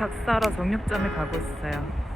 닭 사러 정육점에 가고 있어요.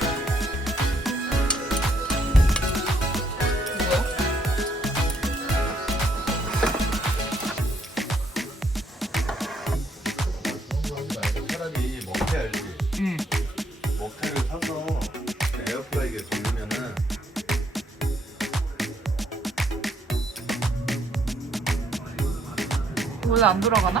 원래 안 돌아가나?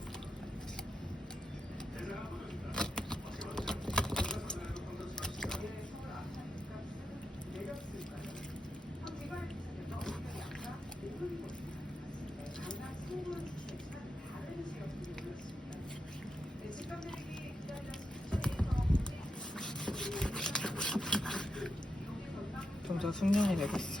점점 숙련이 되고 있어.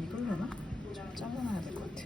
이걸로나? 좀 잘라놔야 될 것 같아.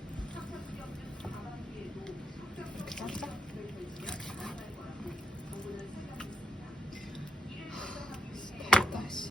이렇게 잘라? 됐다, 씨.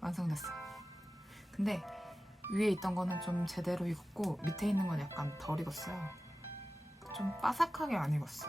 완성됐어. 근데 위에 있던 거는 좀 제대로 익었고 밑에 있는 건 약간 덜 익었어요. 좀 바삭하게 안 익었어.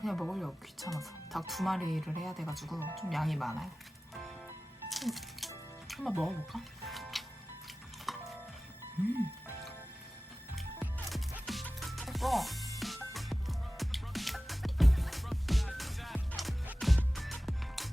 그냥 먹으려고 귀찮아서 닭 두 마리를 해야 돼가지고 좀 양이 많아요. 음, 한번 먹어볼까? 음, 예뻐.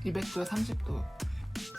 (200도에) (30도)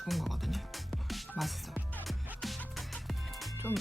구운 거거든요. 맛있어요. 좀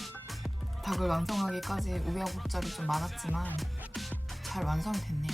닭을 완성하기까지 우여곡절이 좀 많았지만 잘 완성이 됐네요.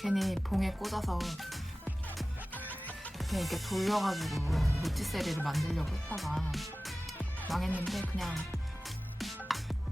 괜히 봉에 꽂아서 그냥 이렇게 돌려가지고 모티세리를 만들려고 했다가 망했는데 그냥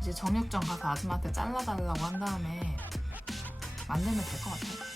이제 정육점 가서 아줌마한테 잘라달라고 한 다음에 만들면 될 것 같아요.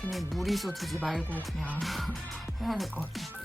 괜히 무리수 두지 말고 그냥 해야 될 것 같아요.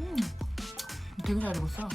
음. 되게 잘 익었어.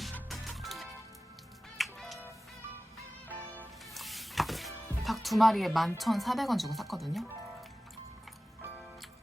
닭 두 마리에 11,400원 주고 샀거든요.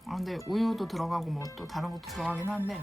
아, 근데 우유도 들어가고 뭐 또 다른 것도 들어가긴 하는데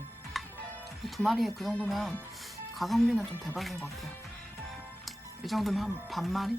이두 마리에 그 정도면 가성비는 좀 대박인 것 같아요. 이 정도면 한 반마리?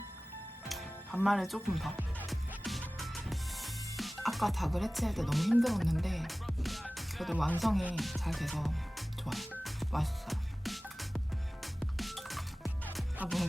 반마리에 조금 더. 아까 닭을 해체할 때 너무 힘들었는데 그래도 완성이 잘 돼서 좋아요. 맛있어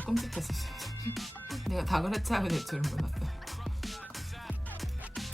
끔찍했어 진짜. 내가 닭을 해체하게 될 줄은 몰랐어요.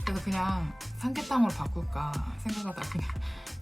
그래서 그냥 삼계탕으로 바꿀까 생각하다 그냥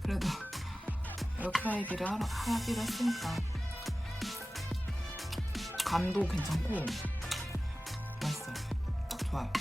그래도 에어프라이기를 하기로 했으니까 간도 괜찮고 맛있어요. 딱 좋아요.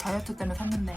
다이어트 때문에 샀는데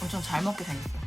엄청 잘 먹게 생겼어요.